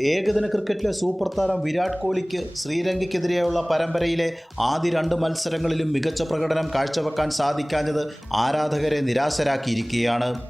ഏകദിന ക്രിക്കറ്റിലെ സൂപ്പർ താരം വിരാട് കോഹ്ലിക്ക് ശ്രീലങ്കയ്ക്കെതിരെയുള്ള പരമ്പരയിലെ ആദ്യ രണ്ട് മത്സരങ്ങളിലും മികച്ച പ്രകടനം കാഴ്ചവെക്കാൻ സാധിക്കാഞ്ഞത് ആരാധകരെ നിരാശരാക്കിയിരിക്കുകയാണ്.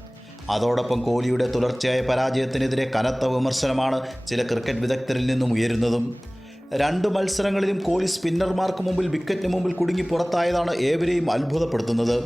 അതോടൊപ്പം കോഹ്ലിയുടെ തുടർച്ചയായ പരാജയത്തിനെതിരെ കനത്ത വിമർശനമാണ് ചില ക്രിക്കറ്റ് വിദഗ്ധരിൽ നിന്നും ഉയരുന്നതും. രണ്ട് മത്സരങ്ങളിലും കോഹ്ലി സ്പിന്നർമാർക്ക് മുമ്പിൽ വിക്കറ്റിന് മുമ്പിൽ കുടുങ്ങി പുറത്തായതാണ് ഏവരെയും അത്ഭുതപ്പെടുത്തുന്നത്.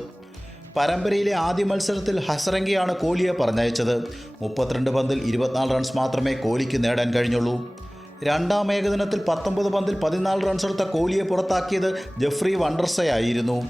പരമ്പരയിലെ ആദ്യ മത്സരത്തിൽ ഹസറങ്കിയാണ് കോഹ്ലിയെ പറഞ്ഞയച്ചത്. മുപ്പത്തിരണ്ട് പന്തിൽ ഇരുപത്തിനാല് റൺസ് മാത്രമേ കോഹ്ലിക്ക് നേടാൻ കഴിഞ്ഞുള്ളൂ. രണ്ടാം ഏകദിനത്തിൽ പത്തൊമ്പത് പന്തിൽ പതിനാല് റൺസ് എടുത്ത കോഹ്ലിയെ പുറത്താക്കിയത് ജെഫ്രി വണ്ടർസയായിരുന്നു.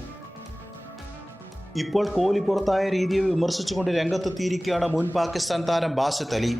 ഇപ്പോൾ കോഹ്ലി പുറത്തായ രീതിയെ വിമർശിച്ചുകൊണ്ട് രംഗത്തെത്തിയിരിക്കുകയാണ് മുൻ പാകിസ്ഥാൻ താരം ബാസിത് അലി.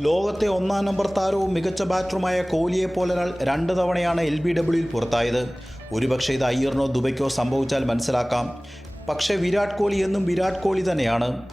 ലോകത്തെ ഒന്നാം നമ്പർ താരവും മികച്ച ബാറ്ററുമായ കോഹ്ലിയെ പോലൊരാൾ രണ്ട് തവണയാണ് എൽ ബി ഡബ്ല്യുയിൽ പുറത്തായത്. ഒരുപക്ഷെ ഇത് അയ്യറിനോ ദുബൈക്കോ സംഭവിച്ചാൽ മനസ്സിലാക്കാം. പക്ഷേ വിരാട് കോഹ്ലി എന്നും വിരാട് കോഹ്ലി തന്നെയാണ്.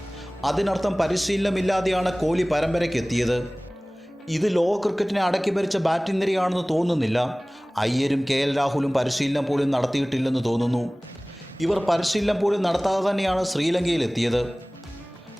അതിനർത്ഥം പരിശീലനമില്ലാതെയാണ് കോഹ്ലി പരമ്പരയ്ക്ക് എത്തിയത്. ഇത് ലോക ക്രിക്കറ്റിനെ അടക്കി ഭരിച്ച ബാറ്റിംഗ് നിരയാണെന്ന് തോന്നുന്നില്ല. അയ്യരും കെ എൽ രാഹുലും പരിശീലനം പോലും നടത്തിയിട്ടില്ലെന്ന് തോന്നുന്നു. ഇവർ പരിശീലനം പോലും നടത്താതെ തന്നെയാണ് ശ്രീലങ്കയിൽ എത്തിയത്.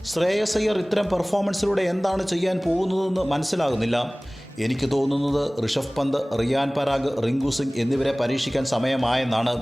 ശ്രേയസ് അയ്യർ ഇത്തരം പെർഫോമൻസിലൂടെ എന്താണ് ചെയ്യാൻ പോകുന്നതെന്ന് മനസ്സിലാകുന്നില്ല. എനിക്ക് തോന്നുന്നത് ഋഷഭ് പന്ത് റിയാൻ പരാഗ് റിങ്കു സിംഗ് എന്നിവരെ പരീക്ഷിക്കാൻ സമയമായെന്നാണ്.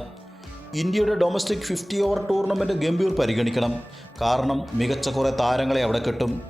ഇന്ത്യയുടെ domestic fifty over tournament Gambhir പരിഗണിക്കണം. കാരണം മികച്ച കുറേ താരങ്ങളെ അവിടെ കിട്ടും.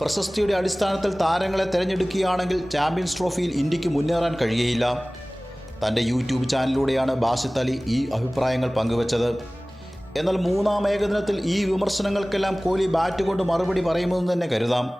പ്രശസ്തിയുടെ അടിസ്ഥാനത്തിൽ താരങ്ങളെ തിരഞ്ഞെടുക്കുകയാണെങ്കിൽ ചാമ്പ്യൻസ് ട്രോഫിയിൽ ഇന്ത്യയ്ക്ക് മുന്നേറാൻ കഴിയുകയില്ല തന്റെ യൂട്യൂബ് ചാനലിലൂടെയാണ് ബാസിത്ത് അലി ഈ അഭിപ്രായങ്ങൾ പങ്കുവച്ചത്. എന്നാൽ മൂന്നാം ഏകദിനത്തിൽ ഈ വിമർശനങ്ങൾക്കെല്ലാം കോഹ്ലി ബാറ്റ് കൊണ്ട് മറുപടി പറയുമെന്ന് തന്നെ കരുതാം.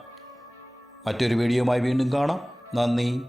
മറ്റൊരു വീഡിയോയുമായി വീണ്ടും കാണാം. നന്ദി.